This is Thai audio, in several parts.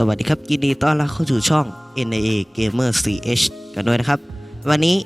สวัสดีครับยินดีต้อนรับเข้าสู่ช่อง NAA Gamer CH กันด้วยนะครับ วันนี้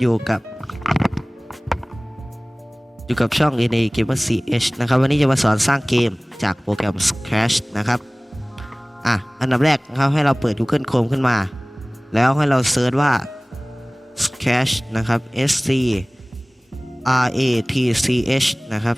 อยู่กับ อยู่กับช่อง NAA Gamer CH นะครับวันนี้จะมาสอนสร้างเกมจากโปรแกรม Scratch นะครับอะอันดับแรกนะครับให้เราเปิด Google Chrome ขึ้นมา แล้วให้เราเซิร์ชว่า Scratch นะครับ S C R A T C H นะครับ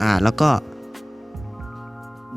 อ่าแล้วก็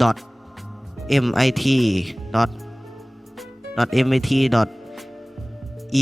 dot mit dot dot mit dot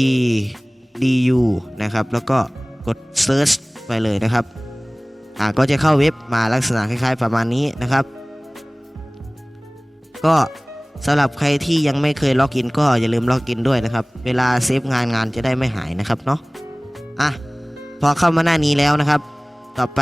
edu นะครับ แล้วก็กด search ไปเลยนะครับ อ่า ก็จะเข้าเว็บมาลักษณะคล้ายๆ ประมาณนี้นะครับ ก็สำหรับใครที่ยังไม่เคยล็อกอินก็อย่าลืมล็อกอินด้วยนะครับ เวลาเซฟงานงานจะได้ไม่หายนะครับเนาะ อะ พอเข้ามาหน้านี้แล้วนะครับ ต่อไป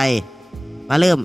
มาเริ่ม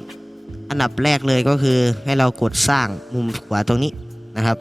อันดับแรกเลยก็คือให้เรากดสร้างมุมขวาตรงนี้นะครับ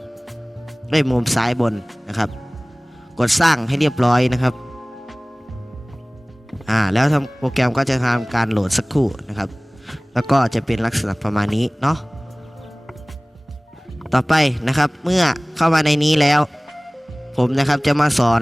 ด้วยมุมซ้ายบนนะครับ กดสร้างให้เรียบร้อยนะครับอ่าแล้วทำโปรแกรมก็จะทำการโหลดสักครู่นะครับ แล้วก็จะเป็นลักษณะประมาณนี้เนาะต่อไปนะครับเมื่อเข้ามาในนี้แล้ว ผมนะครับจะมาสอน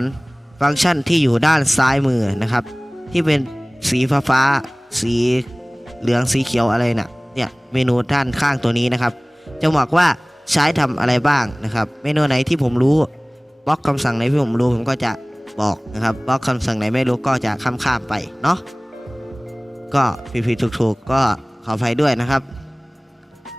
ฟังก์ชันที่อยู่ด้านซ้ายมือนะครับ ที่เป็นสีฟ้าฟ้า สีเหลืองสีเขียวอะไรนะเนี่ย เมนูด้านข้างตัวนี้นะครับ จะบอกว่าใช้ทำอะไรบ้างนะครับ เมนูไหนที่ผมรู้บล็อกคำสั่งไหนที่ผมรู้ผมก็จะบอกนะครับบล็อกคำสั่งไหนไม่รู้ก็จะข้ามข้ามไปเนาะก็ผิดๆถูกๆ ก็ขออภัยด้วยนะครับ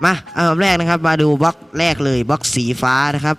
มาอันดับแรกนะครับ มาดูบล็อกแรกเลยบล็อกสีฟ้านะครับ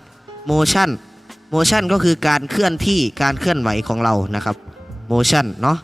motion motion ก็คือการเคลื่อนที่การเคลื่อนไหวของเรานะครับ motion เนาะ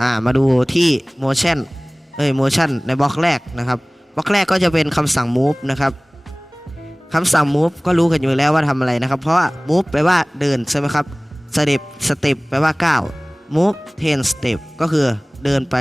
อ่ามาดูที่ motion เอ้ย motion ในบล็อกแรกนะครับ บล็อกแรกก็จะเป็นคำสั่ง move นะครับคำสั่ง move ก็รู้กันอยู่แล้วว่าทำอะไรนะครับ เพราะว่า move แปลว่าเดินใช่ไหมครับ step step แปลว่าก้าว move 10 step ก็คือเดินไป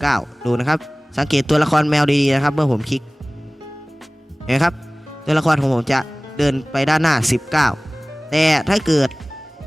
19 ดูนะครับ สังเกตตัวละครแมวดีๆนะครับ เมื่อผมคลิกเห็นไหมครับตัวละครของผมจะเดินไปด้านหน้า 19 แต่ถ้าเกิด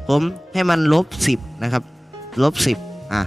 ผมให้มันลบ 10 นะครับ ลบ 10 อะ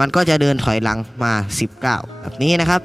มันก็จะเดินถอยหลังมา 19 แบบนี้นะครับ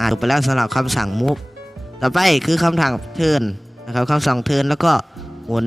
อ่าจบไปแล้วสำหรับคำสั่ง move ต่อไปคือคำสั่ง turn นะครับคำสั่ง turn แล้วก็หมุน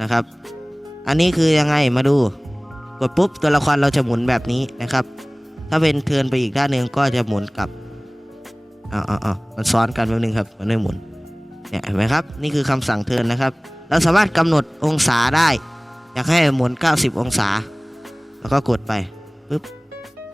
นะครับ อันนี้คือยังไงมาดูกดปุ๊บตัวละครเราจะหมุนแบบนี้นะครับ ถ้าเป็น turn ไปอีกด้านหนึ่งก็จะหมุนกลับอ้าวอ้าวอ้าวมันซ้อนกันแป๊บนึงครับมันไม่หมุนเนี่ยเห็นไหมครับนี่คือคำสั่ง turn นะครับ เราสามารถกำหนดองศาได้ อยากให้หมุน 90 องศา แล้วก็กดไปปึ๊บ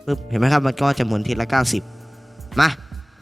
ปึ๊บเห็นไหมครับมันก็จะหมุนทีละ 90 มา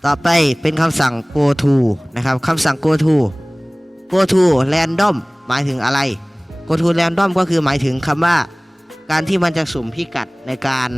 ต่อไปเป็นคำสั่ง go to นะครับคำสั่ง go to go to random หมายถึงอะไร go to random ก็คือหมายถึงคำว่า การที่มันจะสุ่มพิกัดในการ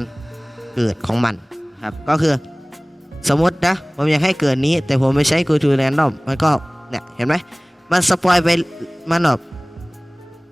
เกิดของมันครับก็คือสมมตินะผมอยากให้เกิดนี้ แต่ผมไม่ใช้ go to random มันก็เนี่ยเห็นไหมมันสปอยไปมันแบบ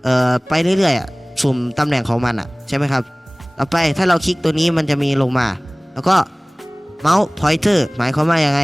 เอ่อไปเรื่อยๆสุ่มตำแหน่งของมันอะใช่ไหมครับ ต่อไปถ้าเราคลิกตัวนี้มันจะมีลงมา แล้วก็ เมาส์พอยเตอร์หมายความว่ายังไง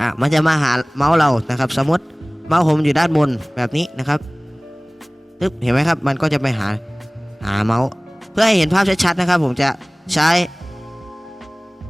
อะมันจะมาหาเมาส์เรานะครับ สมมติเมาส์ผมอยู่ด้านบนแบบนี้นะครับตึ๊บเห็นไหมครับ มันก็จะไปหาหาเมาส์เพื่อให้เห็นภาพชัดๆนะครับ ผมจะใช้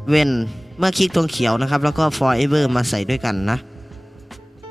เว้นเมื่อคลิกตรงเขียวนะครับ แล้วก็ forever มาใส่ด้วยกันนะ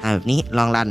อ่าแบบนี้ลองรัน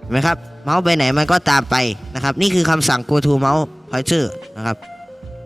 เห็นไหมครับเมาส์ไปไหนมันก็ตามไปนะครับ นี่คือคำสั่ง go to mouse pointer นะครับ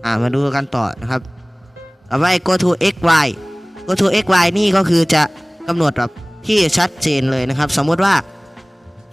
อ่ามาดูกันต่อนะครับต่อไป go to x y go to x y นี่ก็คือจะกำหนดแบบที่ชัดเจนเลยนะครับ สมมุติว่า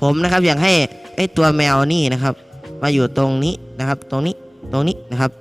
ผมนะครับอยากให้ไอตัวแมวนี่นะครับ มาอยู่ตรงนี้นะครับ ตรงนี้ตรงนี้นะครับ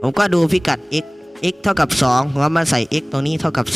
ผมก็ดูพิกัด x x เท่ากับ 2ผมก็มาใส่ x ตรงนี้เท่ากับ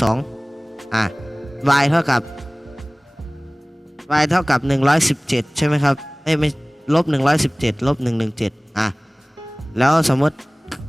2 อะ y เท่ากับ y เท่ากับ 117 ใช่ไหมครับเอ้ยไม่ลบ117ลบ117 อะ แล้วสมมติ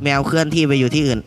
แมวเคลื่อนที่ไปอยู่ที่อื่น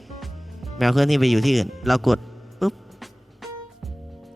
แมวเคลื่อนที่ไปอยู่ที่อื่น เรากด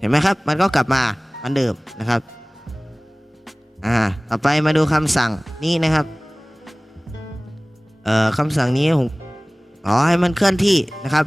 เห็นไหมครับ มันก็กลับมาเหมือนเดิมนะครับอ่าต่อไปมาดูคำสั่งนี้นะครับเอ่อคำสั่งนี้ผมอ๋อให้มันเคลื่อนที่นะครับ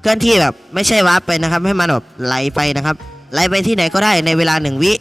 เคลื่อนที่แบบไม่ใช่วาร์ปไปนะครับ ให้มันแบบไหลไปนะครับไหลไปที่ไหนก็ได้ในเวลาหนึ่งวิ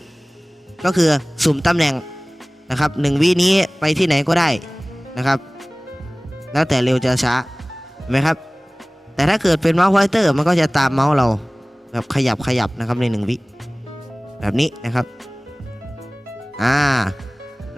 ก็คือสุ่มตำแหน่งนะครับหนึ่งวินี้ไปที่ไหนก็ได้นะครับ แล้วแต่เร็วจะช้าเห็นไหมครับ แต่ถ้าเกิดเป็นเมาส์ไวเตอร์มันก็จะตามเมาส์เรา แบบขยับขยับนะครับในหนึ่งวิ แบบนี้นะครับ อ่า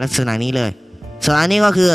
ลักษณะนี้เลย ส่วนอันนี้ก็คือ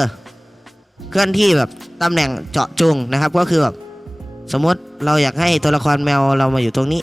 เคลื่อนที่แบบตำแหน่งเจาะจงนะครับ ก็คือแบบสมมติเราอยากให้ตัวละครแมวเรามาอยู่ตรงนี้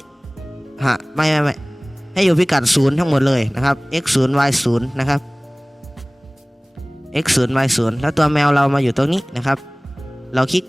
ฮะไม่ไม่ไม่ให้อยู่พิกัดศูนย์ทั้งหมดเลยนะครับ x 0 y 0นะครับ x 0 y 0แล้วตัวแมวเรามาอยู่ตรงนี้นะครับ เราคลิก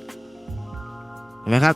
เห็นไหมครับ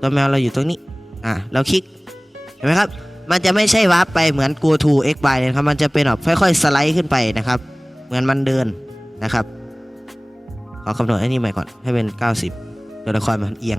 ตัวแมวเราอยู่ตรงนี้ อ่าเราคลิกเห็นไหมครับมันจะไม่ใช่วาร์ปไปเหมือน go to x by นะครับมันจะเป็นแบบค่อยๆสไลด์ขึ้นไปนะครับ เหมือนมันเดินนะครับขอคำนวณไอ้นี่ใหม่ก่อนให้เป็น 90 ตัวละครมันเอียง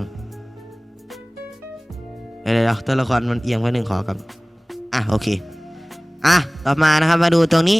เดี๋ยวตัวละครมันเอียงไว้หนึ่งขอกับอะโอเคอะต่อมานะครับมาดูตรงนี้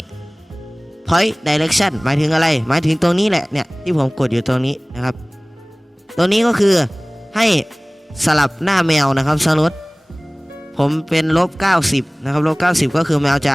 point direction หมายถึงอะไร หมายถึงตรงนี้แหละเนี่ยที่ผมกดอยู่ตรงนี้นะครับตรงนี้ก็คือให้ สลับหน้าแมวนะครับสรุปผมเป็นลบ90นะครับลบ90 ก็คือแมวจะ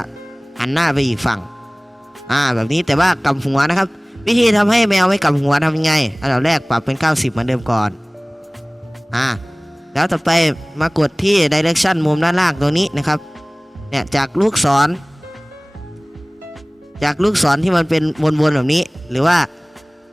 หันหน้าไปอีกฝั่ง อ่าแบบนี้แต่ว่ากำหัวนะครับ วิธีทำให้แมวไม่กำหัวทำยังไงอันดับแรกปรับเป็น 90 เหมือนเดิมก่อน อ่า แล้วต่อไปมากดที่ direction มุมด้านล่างตรงนี้นะครับ เนี่ยจากลูกศร จากลูกศรที่มันเป็นวนๆแบบนี้ หรือว่า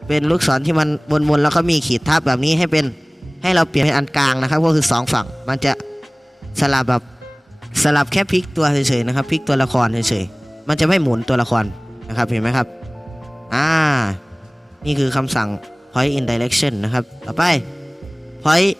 เป็นลูกศรที่มันวนๆแล้วก็มีขีดทับแบบนี้ให้เป็น ให้เราเปลี่ยนเป็นอันกลางนะครับ ก็คือสองฝั่ง มันจะสลับแบบสลับแค่พลิกตัวเฉยๆนะครับพลิกตัวละครเฉยๆมันจะไม่หมุนตัวละครนะครับเห็นไหมครับอ่านี่คือคำสั่ง point in direction นะครับต่อไป point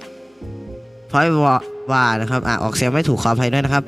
point ว่านะครับอ่าออกเสียงไม่ถูกขออภัยด้วยนะครับ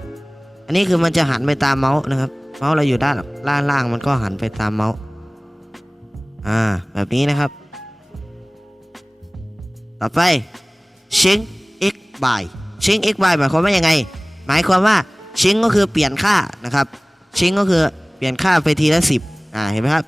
อันนี้คือมันจะหันไปตามเมาส์นะครับ เมาส์เราอยู่ด้านล่างล่างมันก็หันไปตามเมาส์อ่าแบบนี้นะครับ ต่อไป change x by change x by หมายความว่ายังไง หมายความว่า change ก็คือเปลี่ยนค่านะครับ change ก็คือเปลี่ยนค่าไปทีละสิบอ่าเห็นไหมครับ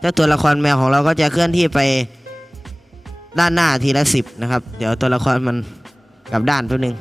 เจ้าตัวละครแมวของเราก็จะเคลื่อนที่ไปด้านหน้าทีละสิบนะครับ เดี๋ยวตัวละครมันกลับด้านแป๊บนึง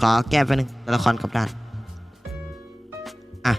ขอแก้แป๊บนึงตัวละครกลับด้านอะ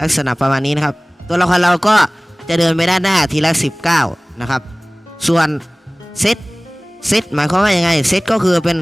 ลักษณะประมาณนี้นะครับ ตัวละครเราก็จะเดินไปด้านหน้าทีละ 19 นะครับ ส่วนเซต เซตหมายความว่ายังไงเซตก็คือเป็น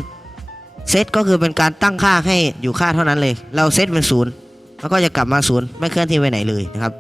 เซตก็คือเป็นการตั้งค่าให้อยู่ค่าเท่านั้นเลย เราเซตเป็นศูนย์แล้วก็จะกลับมาศูนย์ไม่เคลื่อนที่ไปไหนเลยนะครับ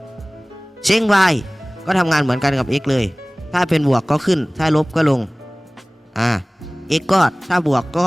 เชง y ก็ทำงานเหมือนกันกับ x เลย ถ้าเป็นบวกก็ขึ้น ถ้าลบก็ลงอ่า x ก็ถ้าบวกก็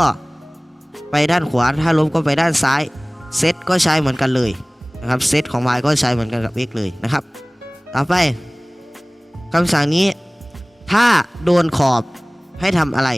ไปด้านขวา ถ้าลบก็ไปด้านซ้ายเซตก็ใช้เหมือนกันเลยนะครับเซตของ y ก็ใช้เหมือนกันกับ x เลยนะครับ ต่อไปคำสั่งนี้ถ้าโดนขอบ ให้ทำอะไร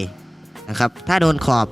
นะครับ ถ้าโดนขอบ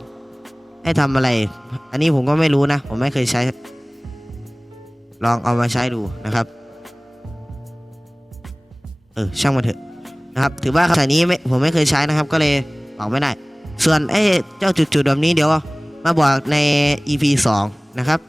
ให้ทำอะไร อันนี้ผมก็ไม่รู้นะ ผมไม่เคยใช้ ลองเอามาใช้ดูนะครับ เออช่างมันเถอะนะครับ ถือว่าคำสั่งนี้ไม่ผมไม่เคยใช้นะครับ ก็เลยบอกไม่ได้ ส่วนไอ้เจ้าจุดๆแบบนี้เดี๋ยวมาบอกใน EP 2 นะครับ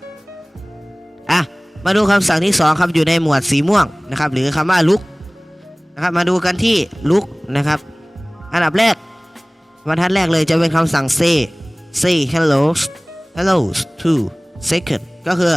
อะมาดูคำสั่งที่ 2 ครับอยู่ในหมวดสีม่วงนะครับ หรือคำว่าลุกนะครับ มาดูกันที่ลุกนะครับ อันดับแรก บรรทัดแรกเลยจะเป็นคำสั่ง say say hello hello two second ก็คือ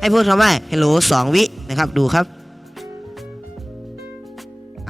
ให้พูดคำว่า hello 2 วินะครับดูครับ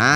อ่า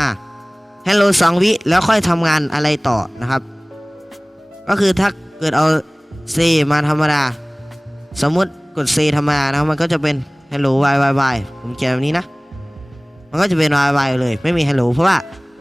hello 2 วิแล้วค่อยทำงานอะไรต่อนะครับ ก็คือถ้าเกิดเอา say มาธรรมดา สมมติกด say ธรรมดานะครับมันก็จะเป็น hello y y y ผมเขียนแบบนี้นะ มันก็จะเป็น y y เลยไม่มี hello เพราะว่า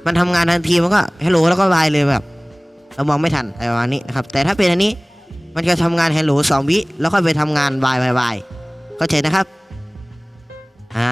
มันทำงานทันทีมันก็ hello แล้วก็ y เลยแบบ เรามองไม่ทันอะไรประมาณนี้นะครับแต่ถ้าเป็นอันนี้มันจะทำงาน hello 2วิแล้วค่อยไปทำงาน y y y เข้าใจนะครับอ่า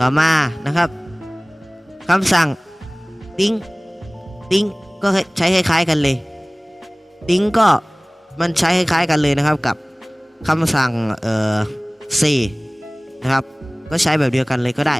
ต่อมานะครับคำสั่งติ้งติ้งก็ใช้คล้ายๆกันเลย ติ้งก็มันใช้คล้ายๆกันเลยนะครับกับคำสั่งเอ่อ C นะครับ ก็ใช้แบบเดียวกันเลยก็ได้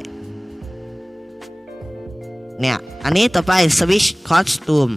เนี่ย อันนี้ต่อไป switch costume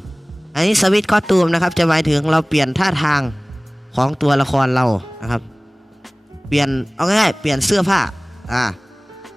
อันนี้ switch costume นะครับ จะหมายถึงเราเปลี่ยนท่าทางของตัวละครเรานะครับ เปลี่ยนเอาง่ายๆเปลี่ยนเสื้อผ้าอ่า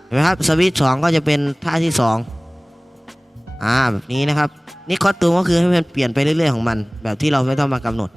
เห็นไหมครับสวิตสองก็จะเป็นท่าที่สองอ่าแบบนี้นะครับนี่คอตูมก็คือให้มันเปลี่ยนไปเรื่อยๆของมัน แบบที่เราไม่ต้องมากำหนด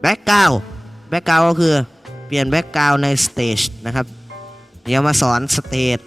แบ็กกราวแบ็กกราวก็คือเปลี่ยนแบ็กกราวในสเตจนะครับเดี๋ยวมาสอนสเตจ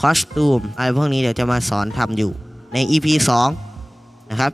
คอสตูมอะไรพวกนี้เดี๋ยวจะมาสอนทำอยู่ใน EP 2 นะครับ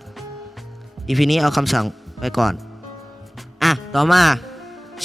EP นี้เอาคำสั่งไปก่อน อะ ต่อมา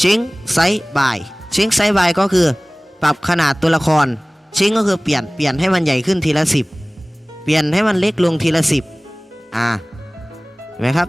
ชิงไซบายชิงไซบายก็คือปรับขนาดตัวละคร ชิงก็คือเปลี่ยนเปลี่ยนให้มันใหญ่ขึ้นทีละสิบเปลี่ยนให้มันเล็กลงทีละสิบอ่าเห็นไหมครับ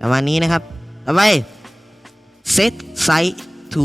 ประมาณนี้นะครับต่อไป set size to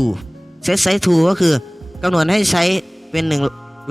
set size to ก็คือกำหนดให้ใช้เป็น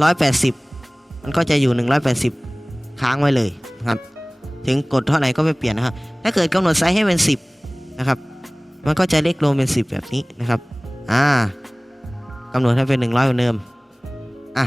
180 มันก็จะอยู่ 180 ค้างไว้เลยครับ ถึงกดเท่าไหร่ก็ไม่เปลี่ยนนะครับ ถ้าเกิดกำหนดไซส์ให้เป็น 10 นะครับ มันก็จะเล็กลงเป็น 10 แบบนี้นะครับ อ่ากำหนดให้เป็น 100เหมือนเดิม อะ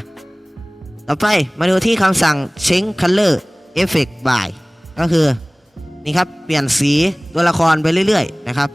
ต่อไปมาดูที่คำสั่ง change color effect by ก็คือ นี่ครับ เปลี่ยนสีตัวละครไปเรื่อยๆ นะครับ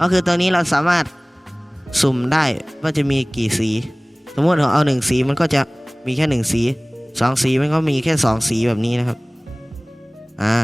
ก็คือตัวนี้เราสามารถสุ่มได้ว่าจะมีกี่สี สมมติเราเอาหนึ่งสีมันก็จะมีแค่หนึ่งสีสองสีมันก็มีแค่สองสีแบบนี้นะครับ อ่า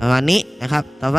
ประมาณนี้นะครับ ต่อไป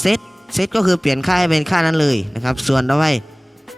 เซตเซตก็คือเปลี่ยนค่าให้เป็นค่านั้นเลยนะครับ ส่วนต่อไป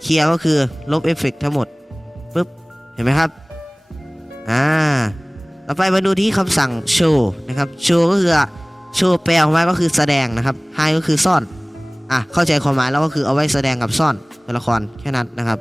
เคลียร์ก็คือลบเอฟเฟกต์ทั้งหมดปุ๊บเห็นไหมครับอ่าต่อไปมาดูที่คำสั่งโชว์นะครับโชว์ก็คือโชว์แปลออกมาก็คือแสดงนะครับไฮก็คือซ่อนอะเข้าใจความหมายแล้วก็คือเอาไว้แสดงกับซ่อนตัวละครแค่นั้นนะครับ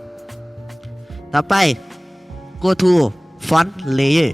ต่อไป go to font layer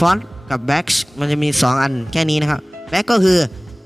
font กับ back มันจะมี 2 อันแค่นี้นะครับ back ก็คือ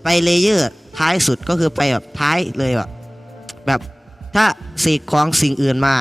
ไปเลเยอร์ท้ายสุดก็คือไปแบบท้ายเลยแบบแบบถ้าสีของสิ่งอื่นมา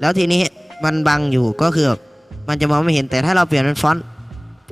แล้วทีนี้มันบังอยู่ก็คือแบบมันจะมองไม่เห็นแต่ถ้าเราเปลี่ยนเป็นฟอนต์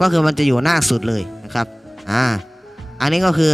ก็คือมันจะอยู่หน้าสุดเลยนะครับอ่าอันนี้ก็คือ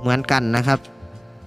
เหมือนกันนะครับ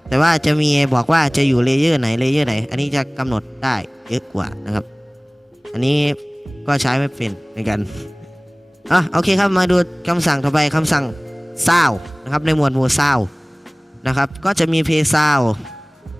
แต่ว่าจะมีบอกว่าจะอยู่เลเยอร์ไหนเลเยอร์ไหน อันนี้จะกำหนดได้เยอะกว่านะครับ อันนี้ก็ใช้ไม่เป็นเหมือนกัน อะโอเคครับมาดูคำสั่งต่อไปคำสั่งซาวนะครับในหมวดหมู่ซาวนะครับ ก็จะมีเพย์ซาว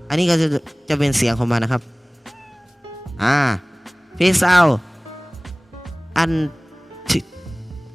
อันนี้ก็จะจะเป็นเสียงของมันนะครับอ่าเพย์ซาวอัน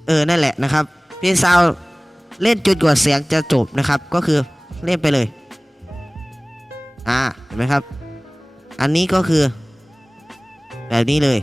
เออนั่นแหละนะครับเพย์ซาวเล่นจนกว่าเสียงจะจบนะครับ ก็คือเล่นไปเลยอ่าเห็นไหมครับ อันนี้ก็คือแบบนี้เลย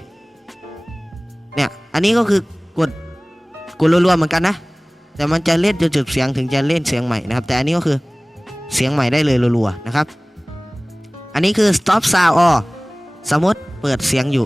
เนี่ยอันนี้ก็คือกด กดรัวๆเหมือนกันนะ แต่มันจะเล่นจนจบเสียงถึงจะเล่นเสียงใหม่นะครับ แต่อันนี้ก็คือเสียงใหม่ได้เลยรัวๆนะครับ อันนี้คือ stop sound or สมมติเปิดเสียงอยู่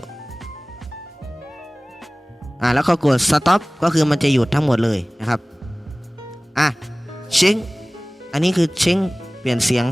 อ่าแล้วก็กด stop ก็คือมันจะหยุดทั้งหมดเลยนะครับ อะชิงอันนี้คือชิงเปลี่ยนเสียง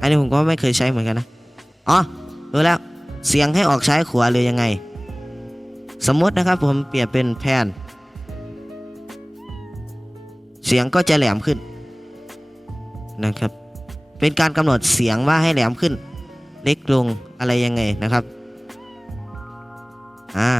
อันนี้ผมก็ไม่เคยใช้เหมือนกันนะ อ๋อรู้แล้ว เสียงให้ออกซ้ขวาเลยยังไง สมมตินะครับผมเปลี่ยนเป็นแพน เสียงก็จะแหลมขึ้นนะครับ เป็นการกำหนดเสียงว่าให้แหลมขึ้น เล็กลงอะไรยังไงนะครับอ่า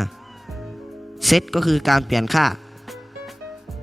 เซตก็คือการเปลี่ยนค่า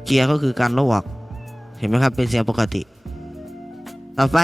เกียร์ก็คือการลบออก เห็นไหมครับ เป็นเสียงปกติ ต่อไป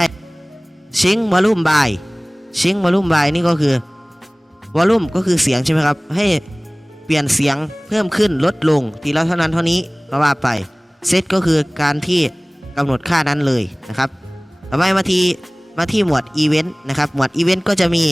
ชิงวอลลุ่มบายชิงวอลลุ่มบายนี่ก็คือวอลลุ่มก็คือเสียงใช่ไหมครับ ให้ เปลี่ยนเสียงเพิ่มขึ้นลดลงทีละเท่านั้นเท่านี้ก็ว่าไปเซตก็คือการที่กำหนดค่านั้นเลยนะครับต่อไปมาที่มาที่หมวดอีเวนต์นะครับหมวดอีเวนต์ก็จะมี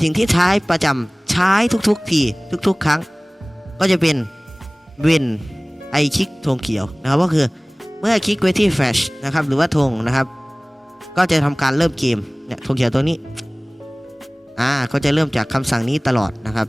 สิ่งที่ใช้ประจำใช้ทุกๆทีทุกๆ ครั้ง ก็จะเป็นเวนไอคลิกธงเขียวนะครับก็คือเมื่อคลิกไว้ที่แฟชนะครับหรือว่าธงนะครับ ก็จะทำการเริ่มเกมเนี่ยธงเขียวตัวนี้อ่าก็จะเริ่มจากคำสั่งนี้ตลอดนะครับ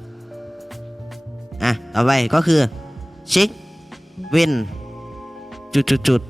อะ ต่อไปก็คือเช็คเว้นจุดจุดจุด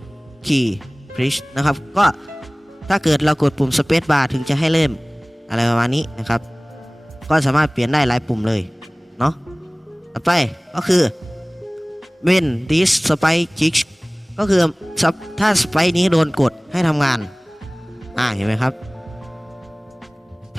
คีย์พริชนะครับ ก็ถ้าเกิดเรากดปุ่มสเปซบาร์ถึงจะให้เริ่มอะไรประมาณนี้นะครับ ก็สามารถเปลี่ยนได้หลายปุ่มเลย เนาะต่อไปก็คือ when this spike kicks ก็คือถ้าสไปนี้โดนกดให้ทำงาน อ่าเห็นไหมครับ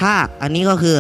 ถ้าอันนี้ก็คือ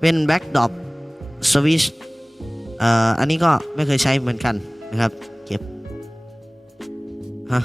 เป็น backdrop switch อ่ออันนี้ก็ไม่เคยใช้เหมือนกันนะครับ เก็บ ฮะ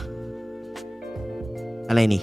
อะไรนี่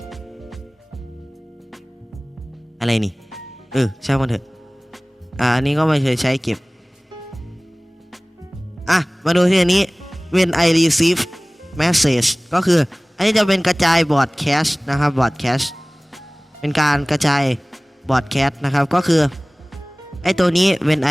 อะไรนี่ เออใช่มันเถอะ อ่าอันนี้ก็ไม่เคยใช้เก็บ อะ มาดูที่อันนี้ when I receive message ก็คือ อันนี้จะเป็นกระจายบอร์ดแคชนะครับบอร์ดแคชเป็นการกระจายบอร์ดแคสต์นะครับ ก็คือ ไอตัวนี้เป็นไอ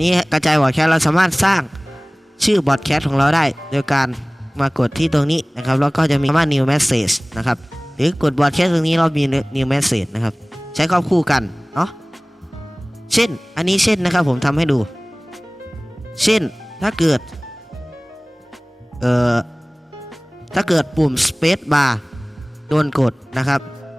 นี้กระจายบอร์ดแคสเราสามารถสร้างชื่อบอร์ดแคสของเราได้ โดยการมากดที่ตรงนี้นะครับแล้วก็จะมีคำว่า new message นะครับหรือกดบอร์ดแคสตรงนี้เรามี new message นะครับใช้ควบคู่กันเนาะเช่น อันนี้เช่นนะครับผมทำให้ดู เช่นถ้าเกิดเอ่อถ้าเกิดปุ่ม space bar โดนกดนะครับ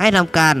ให้ทำการ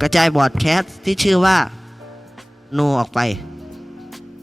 กระจายบอดแคสที่ชื่อว่า no ออกไป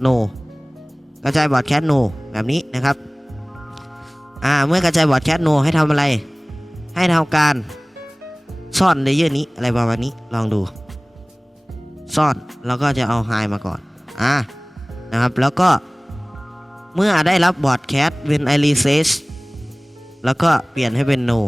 no กระจายบอดแคส no แบบนี้นะครับอ่าเมื่อกระจายบอดแคส no ให้ทำอะไร ให้ทำการซ่อนเลเยอร์นี้อะไรประมาณนี้ลองดู ซ่อนแล้วก็จะเอาไฮมาก่อนอ่านะครับแล้วก็เมื่อได้รับบอดแคส when I reset แล้วก็เปลี่ยนให้เป็น no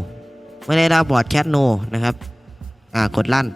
ไม่ได้รับบอดแคส no นะครับอ่ากดลั่น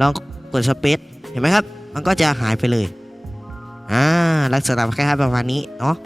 ลองกดสเปซเห็นไหมครับ มันก็จะหายไปเลยอ่าลักษณะคล้ายๆประมาณนี้เนาะ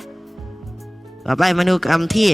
ต่อไปมาดูคำที่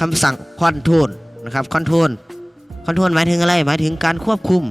คำสั่งคอนโทรลนะครับคอนโทรลคอนโทรลหมายถึงอะไร หมายถึงการควบคุม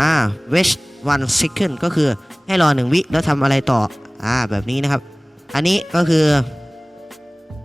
อ่า wait one second ก็คือให้รอหนึ่งวิแล้วทำอะไรต่ออ่าแบบนี้นะครับ อันนี้ก็คือ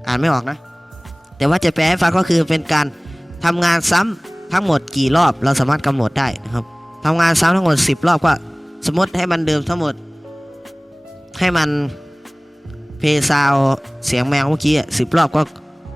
อ่านไม่ออกนะ แต่ว่าจะแปลให้ฟังก็คือเป็นการทำงานซ้ำทั้งหมดกี่รอบเราสามารถกำหนดได้นะครับ ทำงานซ้ำทั้งหมด 10 รอบก็สมมติให้มันเดิมทั้งหมด ให้มันเพซาวเสียงแมวเมื่อกี้สิบรอบก็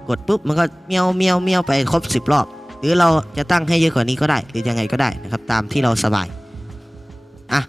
กดปุ๊บมันก็เมียวเมียวเมียวไปครบ 10 รอบ หรือเราจะตั้งให้เยอะกว่านี้ก็ได้ หรือยังไงก็ได้นะครับตามที่เราสบายอะ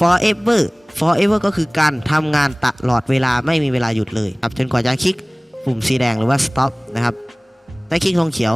forever forever ก็คือการทำงานตลอดเวลาไม่มีเวลาหยุดเลยครับจนกว่าจะคลิกปุ่มสีแดงหรือว่า stop นะครับถ้าคลิกธงเขียว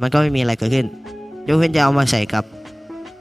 มันก็ไม่มีอะไรเกิดขึ้นยกเว้นจะเอามาใส่กับ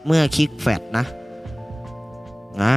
เมื่อคลิกแฟดนะอ่า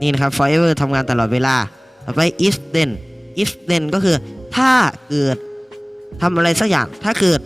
นี่นะครับ forever ทำงานตลอดเวลา ต่อไป if then if then ก็คือถ้าเกิดทำอะไรสักอย่าง ถ้าเกิด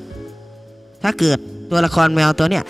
ถ้าเกิดตัวละครแมวตัวเนี้ย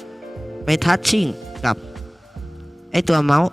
ไปทัชชิ่งกับไอตัวเมาส์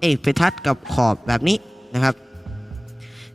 เอ้ยไปทัชกับขอบแบบนี้นะครับ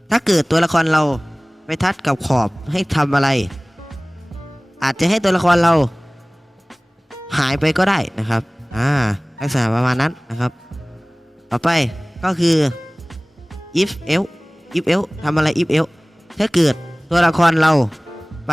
ถ้าเกิดตัวละครเราไปทัชกับขอบให้ทำอะไร อาจจะให้ตัวละครเรา หายไปก็ได้นะครับอ่าลักษณะประมาณนั้นนะครับ ต่อไปก็คือ if else if else ทำอะไร if else ถ้าเกิดตัวละครเราไป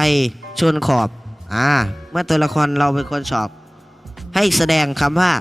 ชนขอบอ่าเมื่อตัวละครเราเป็นคนสอบ ให้แสดงคำว่า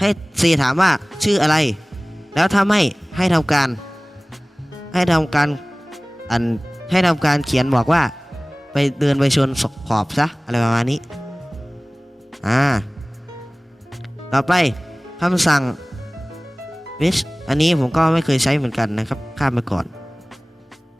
ให้ซีถามว่าชื่ออะไร แล้วถ้าไม่ให้ทำการ ให้ทำการอันให้ทำการเขียนบอกว่า ไปเดินไปชนขอบซะอะไรประมาณนี้ อ่า ต่อไปคำสั่ง which อันนี้ผมก็ไม่เคยใช้เหมือนกันนะครับ ข้ามไปก่อน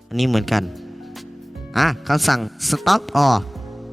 อันนี้เหมือนกัน อะคำสั่ง stop all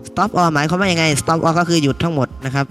stop all หมายความว่ายังไง stop all ก็คือหยุดทั้งหมดนะครับ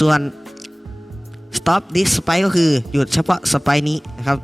ส่วน stop this spike ก็คือหยุดเฉพาะสไปนี้นะครับ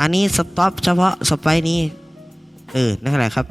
อันนี้ stop เฉพาะสไปนี้ เออ นั่นแหละครับ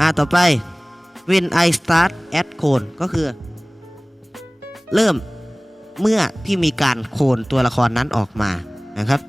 อ่า ต่อไป when I start at cone ก็คือ เริ่มเมื่อที่มีการโคลนตัวละครนั้นออกมานะครับ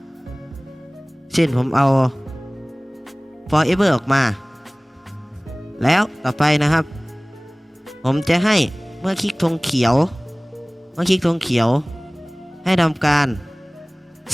เช่นผมเอา forever ออกมา แล้วต่อไปนะครับ ผมจะให้เมื่อคลิกธงเขียว เมื่อคลิกธงเขียว ให้ทำการ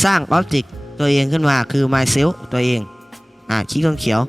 สร้างอ็อบเจกต์ตัวเองขึ้นมาคือ myself ตัวเอง อ่าคลิกธงเขียว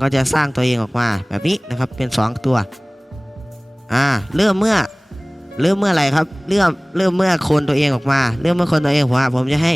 ก็จะสร้างตัวเองออกมาแบบนี้นะครับเป็น 2 ตัว อ่า เริ่มเมื่อ เริ่มเมื่อไหรครับ เริ่มเริ่มเมื่อคนตัวเองออกมา เริ่มเมื่อคนตัวเองออกมาผมจะให้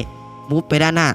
มูฟไปด้านหน้า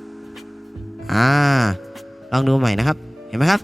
19 อ่า ลองดูใหม่นะครับ เห็นไหมครับ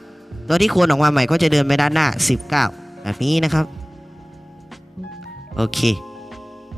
ตัวที่คนออกมาใหม่ก็จะเดินไปด้านหน้า 19 แบบนี้นะครับ โอเค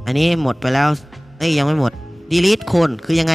อันนี้หมดไปแล้ว เอ้ยยังไม่หมด delete โคน คือยังไง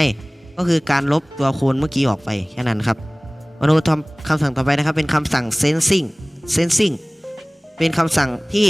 ก็คือการลบตัวโคนเมื่อกี้ออกไปแค่นั้นครับมาดูทำคำสั่งต่อไปนะครับ เป็นคำสั่ง sensing sensing เป็นคำสั่งที่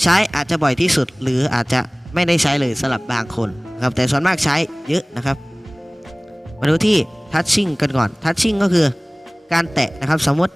ใช้อาจจะบ่อยที่สุด หรืออาจจะไม่ได้ใช้เลยสำหรับบางคนนะครับแต่ส่วนมากใช้เยอะนะครับ มาดูที่ touching กันก่อน touching ก็คือการแตะนะครับสมมติ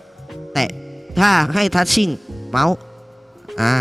แตะถ้าให้ touching เมาส์อ่า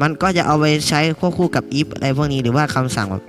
มันก็จะเอาไปใช้ควบคู่กับ if อะไรพวกนี้หรือว่าคำสั่งแบบ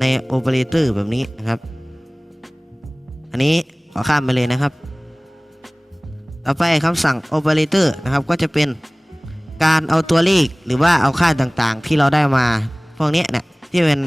ใน operator แบบนี้นะครับ อันนี้ขอข้ามไปเลยนะครับ ต่อไปคำสั่ง operator นะครับก็จะเป็น การเอาตัวเลขหรือว่าเอาค่าต่างๆ ที่เราได้มาพวกเนี้ยเนี่ยที่เป็น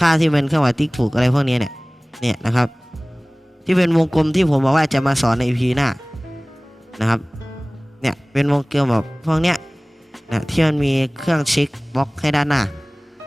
ค่าที่เป็นเครื่องหมายติ๊กถูกอะไรพวกนี้เนี่ยเนี่ยนะครับ ที่เป็นวงกลมที่ผมบอกว่าจะมาสอนใน EP หน้านะครับเนี่ยเป็นวงกลมแบบพวกเนี้ยนะที่มันมีเครื่องเช็คบล็อกให้ด้านหน้า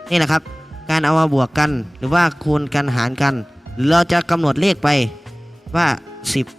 นี่แหละครับ การเอามาบวกกันหรือว่าคูณกันหารกัน หรือเราจะกำหนดเลขไปว่า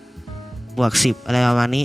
10 บวก 10 อะไรประมาณนี้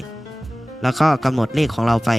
แล้วก็กำหนดเลขของเราไป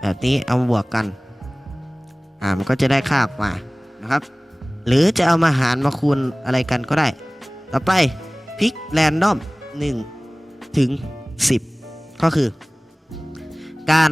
แบบนี้เอามาบวกกัน อ่ามันก็จะได้ค่าออกมานะครับ หรือจะเอามาหารมาคูณอะไรกันก็ได้ ต่อไปพลิกแรนดอม1ถึง10 ก็คือ การ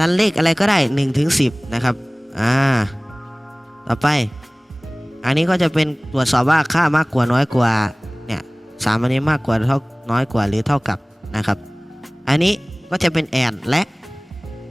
รันเลขอะไรก็ได้1ถึง10 นะครับ อ่า ต่อไป อันนี้ก็จะเป็นตรวจสอบว่าค่ามากกว่าน้อยกว่าเนี่ยสามอันนี้มากกว่าเท่าน้อยกว่าหรือเท่ากับนะครับ อันนี้ก็จะเป็นแอนและ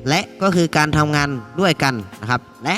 และก็คือการทำงานด้วยกันนะครับ และ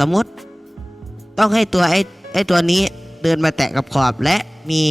สมมุติต้องให้ตัวไอ้ไอ้ตัวนี้เดินมาแตะกับขอบและมี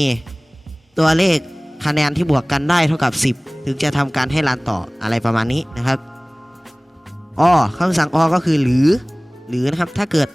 ตัวเลขคะแนนที่บวกกันได้เท่ากับ 10 ถึงจะทำการให้รันต่ออะไรประมาณนี้นะครับอคำสั่งอก็คือหรือ หรือนะครับถ้าเกิด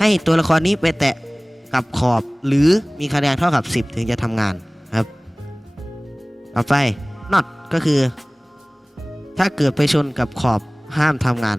ให้ตัวละครนี้ไปแตะกับขอบ หรือมีคะแนนเท่ากับ 10 ถึงจะทำงานครับต่อไป not ก็คือ ถ้าเกิดไปชนกับขอบห้ามทำงาน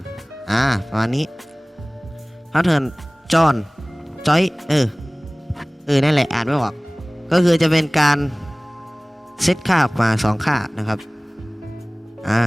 อ่าประมาณนี้เขาเทิร์นจอนจอย เออ เออ นั่นแหละ อ่านไม่ออก ก็คือจะเป็นการเซตค่าออกมาสองค่านะครับ อ่า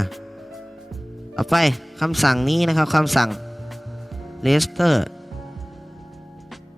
ต่อไปคำสั่งนี้นะครับคำสั่ง register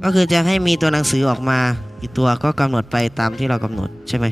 ก็คือจะให้มีตัวหนังสือออกมา อีกตัวก็กำหนดไปตามที่เรากำหนดใช่ไหม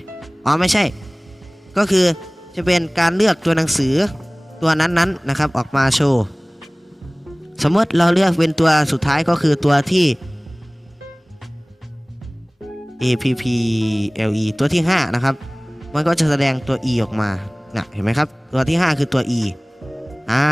อ๋อ ไม่ใช่ ก็คือ จะเป็นการเลือกตัวหนังสือตัวนั้นๆนะครับออกมาโชว์สมมติเราเลือกเป็นตัวสุดท้ายก็คือตัวที่ A P P L E ตัวที่ 5 นะครับ มันก็จะแสดงตัว E ออกมานะเห็นไหมครับ ตัวที่ 5 คือตัว E อ่า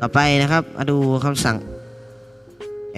ต่อไปนะครับ มาดูคำสั่ง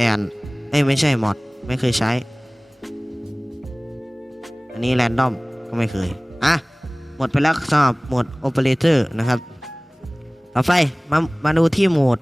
and เอ้ยไม่ใช่ mod ไม่เคยใช้ อันนี้ random ก็ไม่เคย อะ หมดไปแล้วสำหรับโหมด operator นะครับ ต่อไปมามาดูที่โหมด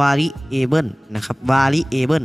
variable นะครับ variable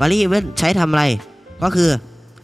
variable ใช้ทำอะไร ก็คือ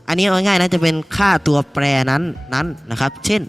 อันนี้เอาง่ายๆนะจะเป็นค่าตัวแปรนั้นนั้นนะครับ เช่น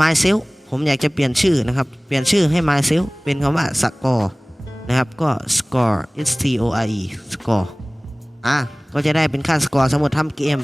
myself ผมอยากจะเปลี่ยนชื่อนะครับ เปลี่ยนชื่อให้ myself เป็นคำว่า score นะครับ ก็ score s t o r e score อะก็จะได้เป็นค่า score สมมติทำเกม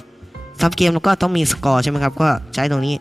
ทำเกมแล้วก็ต้องมี score ใช่ไหมครับ ก็ใช้ตรงนี้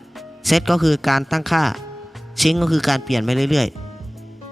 set ก็คือการตั้งค่า change ก็คือการเปลี่ยนไปเรื่อย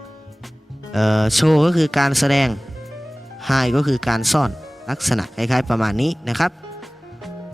ๆเอ่อ show ก็คือการแสดง hide ก็คือการซ่อนลักษณะคล้ายๆประมาณนี้นะครับ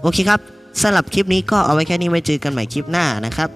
โอเคครับสำหรับคลิปนี้ก็เอาไว้แค่นี้ไว้เจอกันใหม่คลิปหน้านะครับ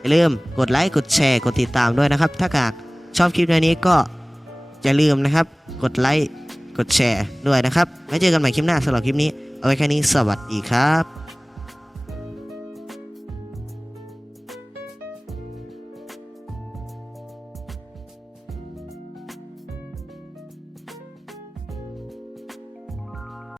อย่าลืมกดไลค์กดแชร์กดติดตามด้วยนะครับ ถ้าหากชอบคลิปนี้ก็อย่าลืมนะครับ กดไลค์กดแชร์ด้วยนะครับไว้เจอกันใหม่คลิปหน้าสำหรับคลิปนี้ เอาไว้แค่นี้สวัสดีครับ